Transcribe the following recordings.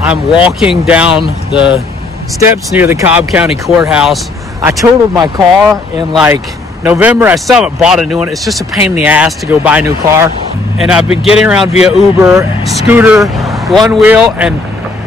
I'm walking down the steps near the Cobb County Courthouse. I totaled my car in like November. I still haven't bought a new one. It's just a pain in the ass to go buy a new car. And I've been getting around via Uber, scooter, one wheel, and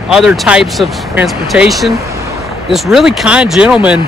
other types of transportation. This really kind gentleman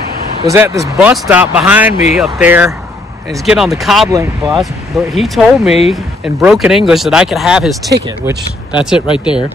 was at this bus stop behind me up there and he's getting on the CobbLinc bus. But he told me in broken English that I could have his ticket, which that's it right there,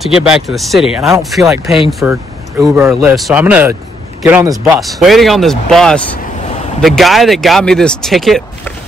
to get back to the city. And I don't feel like paying for Uber or Lyft, so I'm gonna get on this bus. Waiting on this bus, the guy that got me this ticket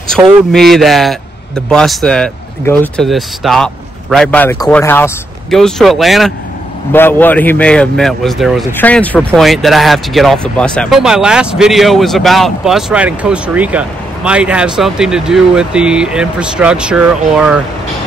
told me that the bus that goes to this stop right by the courthouse goes to Atlanta. But what he may have meant was there was a transfer point that I have to get off the bus at. So my last video was about bus ride in Costa Rica. Might have something to do with the infrastructure or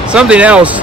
something else.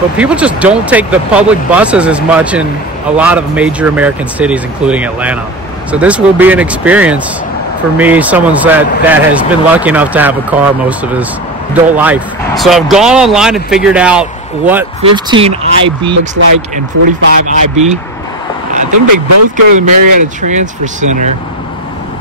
But people just don't take the public buses as much in a lot of major American cities, including Atlanta. So this will be an experience for me, someone that, that has been lucky enough to have a car most of his adult life. So I've gone online and figured out what 15 IB looks like and 45 IB. I think they both go to the Marietta Transfer Center,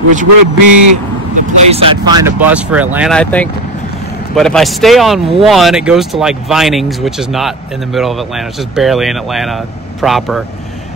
which would be the place I'd find a bus for Atlanta, I think. But if I stay on one, it goes to like Vinings, which is not in the middle of Atlanta. It's just barely in Atlanta proper.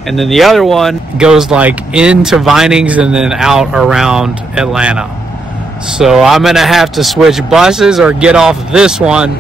And then the other one goes like into Vinings and then out around Atlanta. So I'm going to have to switch buses or get off this one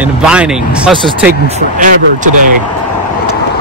in Vinings. Bus is taking forever today.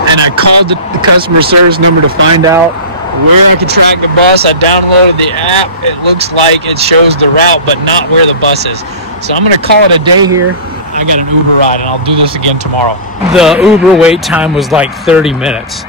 And I called the, the customer service number to find out where I can track the bus. I downloaded the app. It looks like it shows the route, but not where the bus is. So I'm going to call it a day here. I got an Uber ride, and I'll do this again tomorrow. The Uber wait time was like 30 minutes.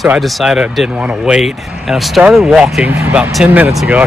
So I decided I didn't want to wait. And I've started walking about 10 minutes ago.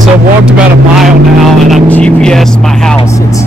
So I've walked about a mile now, and I'm GPS my house. It's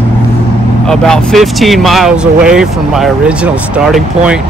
about 15 miles away from my original starting point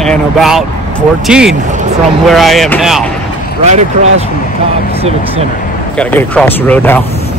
and about 14 from where I am now, right across from the Cobb Civic Center. Got to get across the road now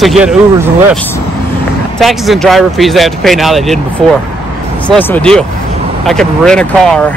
to get Ubers and Lyfts. Taxes and driver fees they have to pay now they didn't before. It's less of a deal. I could rent a car,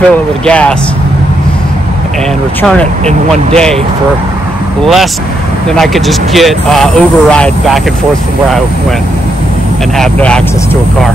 fill it with gas, and return it in one day for less than I could just get uh, Uber ride back and forth from where I went and have no access to a car.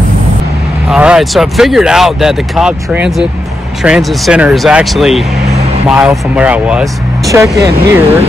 All right, so I figured out that the Cobb Transit Transit Center is actually a mile from where I was. Check in here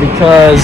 because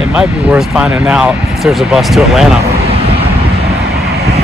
it might be worth finding out if there's a bus to Atlanta.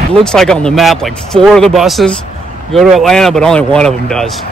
It looks like on the map, like four of the buses go to Atlanta, but only one of them does.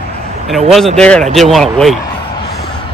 And it wasn't there, and I didn't want to wait.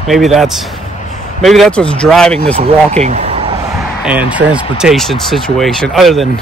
Maybe that's maybe that's what's driving this walking and transportation situation, other than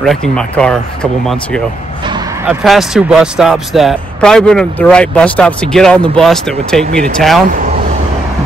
wrecking my car a couple months ago. I've passed two bus stops that probably been the right bus stops to get on the bus that would take me to town,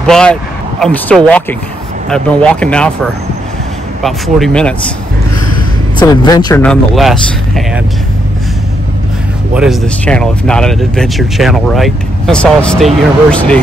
but I'm still walking. I've been walking now for about 40 minutes. It's an adventure nonetheless, and what is this channel if not an adventure channel, right? Kennesaw State University,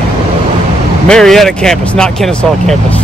Marietta campus, not Kennesaw campus.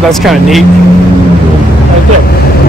That's kind of neat. Right there.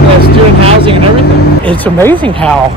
That's student housing and everything. It's amazing how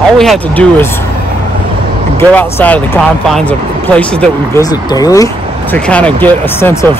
all we have to do is go outside of the confines of places that we visit daily to kind of get a sense of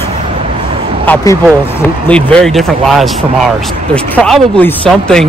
how people lead very different lives from ours. There's probably something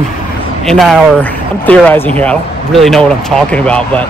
in our, I'm theorizing here, I don't really know what I'm talking about, but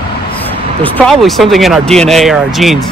there's probably something in our DNA or our genes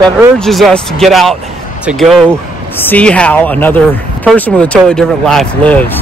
that urges us to get out to go see how another person with a totally different life lives.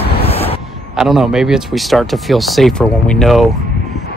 I don't know, maybe it's we start to feel safer when we know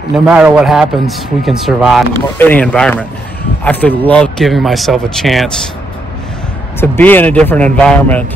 no matter what happens, we can survive in any environment. I actually love giving myself a chance to be in a different environment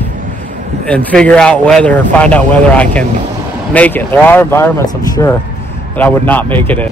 and figure out whether, find out whether I can make it. There are environments, I'm sure, that I would not make it in.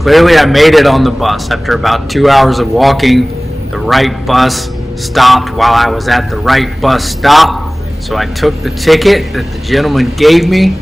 Clearly, I made it on the bus after about two hours of walking. The right bus stopped while I was at the right bus stop. So I took the ticket that the gentleman gave me,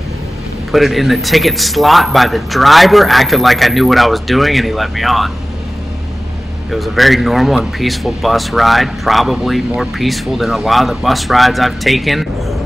put it in the ticket slot by the driver, acted like I knew what I was doing, and he let me on. It was a very normal and peaceful bus ride, probably more peaceful than a lot of the bus rides I've taken,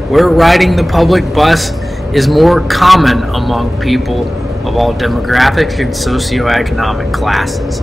where riding the public bus is more common among people of all demographics and socioeconomic classes.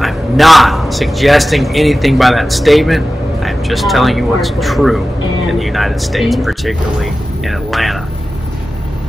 I'm not suggesting anything by that statement. I'm just telling you what's true in the United States, particularly in Atlanta.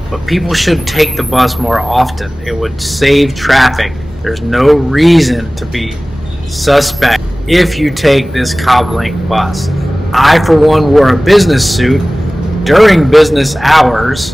But people should take the bus more often. It would save traffic. There's no reason to be suspect if you take this CobbLinc bus. I, for one, wore a business suit during business hours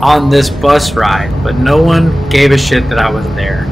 on this bus ride, but no one gave a shit that I was there.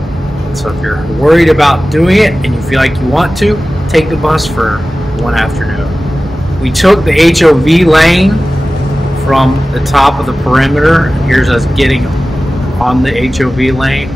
So if you're worried about doing it and you feel like you want to, take the bus for one afternoon. We took the HOV lane from the top of the perimeter. Here's us getting on the HOV lane.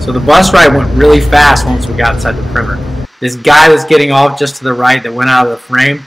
So the bus ride went really fast once we got inside the perimeter. This guy that's getting off just to the right that went out of the frame,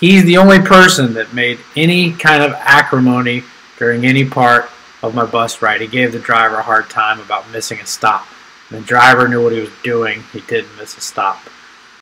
he's the only person that made any kind of acrimony during any part of my bus ride. He gave the driver a hard time about missing a stop. And The driver knew what he was doing. He didn't miss a stop.